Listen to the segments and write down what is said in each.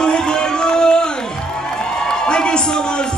มือให้ตัวเองด้วย Thank you so much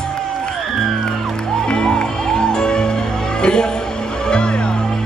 ขออนุญาตครับ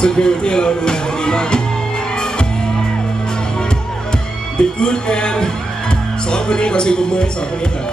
สุดพิวที่เราดูแลดีมาก The good man สอนคนนี้ขอเสียงปรบมือให้สอนคนนี้หน่อ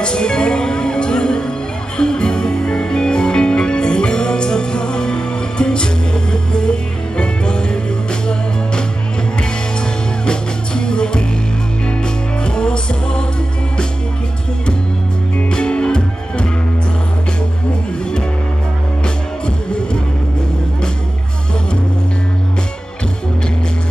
God's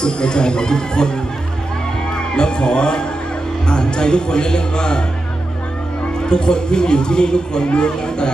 สึกในใจของทุกคน แล้วขออ่านใจทุกคนเล่นๆว่า ทุกคนที่มาอยู่ที่นี่ทุกคนล้วนแล้วแต่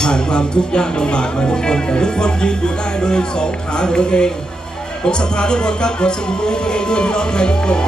ผ่านความทุกข์ยากลำบากมาทุกคนแต่ทุกคนยืนอยู่ได้โดยสองขาของตัวเองผมศรัทธาทุกคนครับขอสิ่งมือให้ตัวเองด้วยพี่น้องไทยทุกคน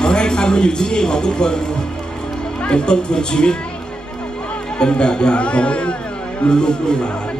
ขอให้การมาอยู่ที่นี่ของทุกคนเป็นต้นทุนชีวิต เป็นแบบอย่างของรุ่นลูกหลาน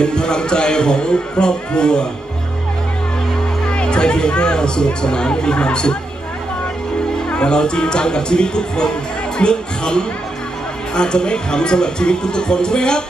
เป็นพลังใจของครอบครัว ใช่เพียงแค่สนุกสนานมีความสุขแต่เราจริงจังกับชีวิตทุกคน เรื่องขำอาจจะไม่ขำสำหรับชีวิตทุกๆคนใช่ไหมครับ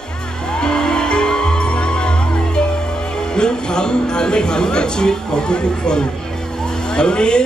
เรื่องขำอาจไม่ขำกับชีวิตของทุกๆคนแต่วันนี้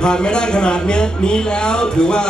ผ่านไม่ได้ขนาดนี้นี้แล้วถือว่า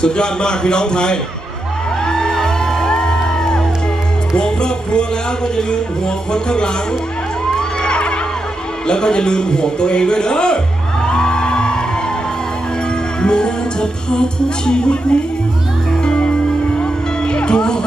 สุดยอดมากพี่น้องไทย ห่วงครอบครัวแล้วก็จะลืมห่วงคนข้างหลัง แล้วก็จะลืมห่วงตัวเองด้วยเด้อเมื่อจะพาทั้งชีวิตนี้กลับไ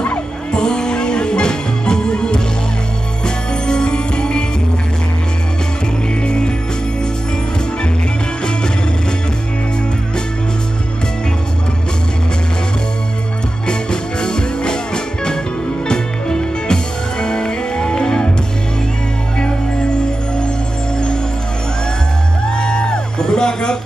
back up.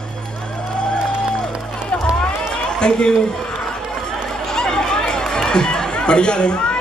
Thank you. Obrigado.